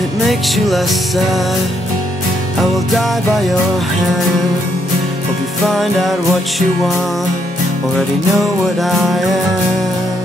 it makes you less sad, I will die by your hand. Hope you find out what you want, already know what I am.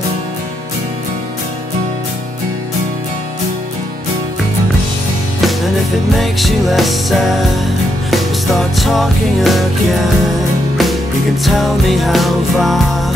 And if it makes you less sad, we'll start talking again. You can tell me how far,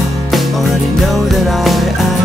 already know that I am.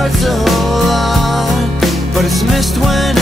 Hurts a whole lot, but it's missed when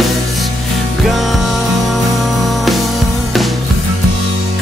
it's gone.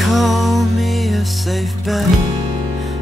Call me a safe bet.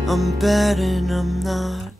I'm betting I'm not.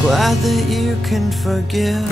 Glad that you can forgive.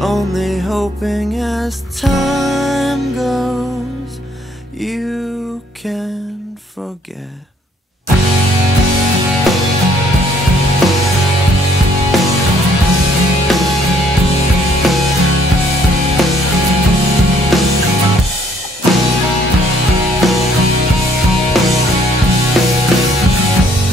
Only hoping as time goes, you can forget.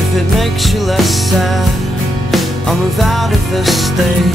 If it makes you less sad, I'll move out of the state.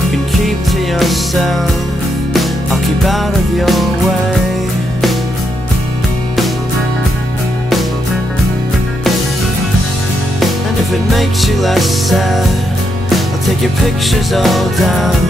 You can keep to yourself, I'll keep out of your way. Makes you less sad, I'll take your pictures all down.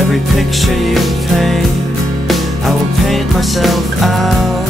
Every picture you paint, I will paint myself out.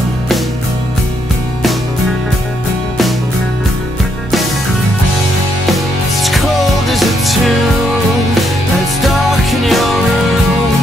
It's cold as a tomb, and it's dark in your room.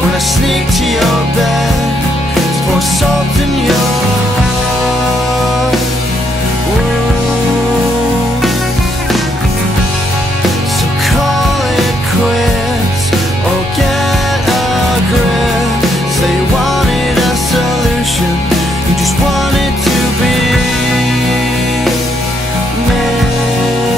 When I sneak to your bed to pour salt in your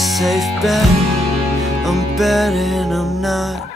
safe bet. I'm betting I'm not.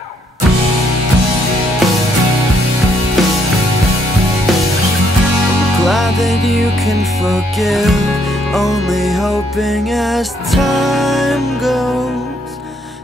I'm glad that you can forgive. Only hoping as time goes,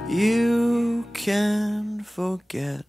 you can forget.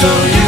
So you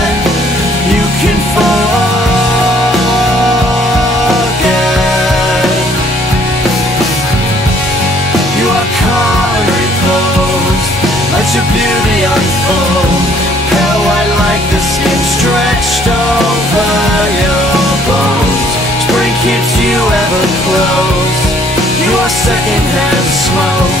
secondhand smoke.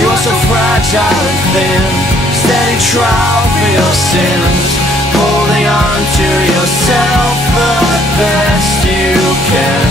You are so fragile and thin. Standing trial for your sins. Holding on to yourself the best you can.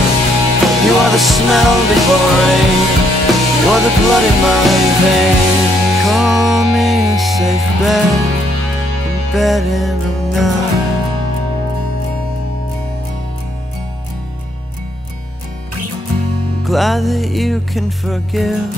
You are the smell before rain. You are the blood in my veins. Call me a safe bet. I'm betting I'm not. Glad that you can forgive.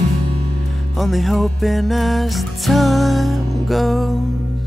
Only hoping as time goes,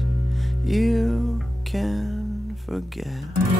you can forget.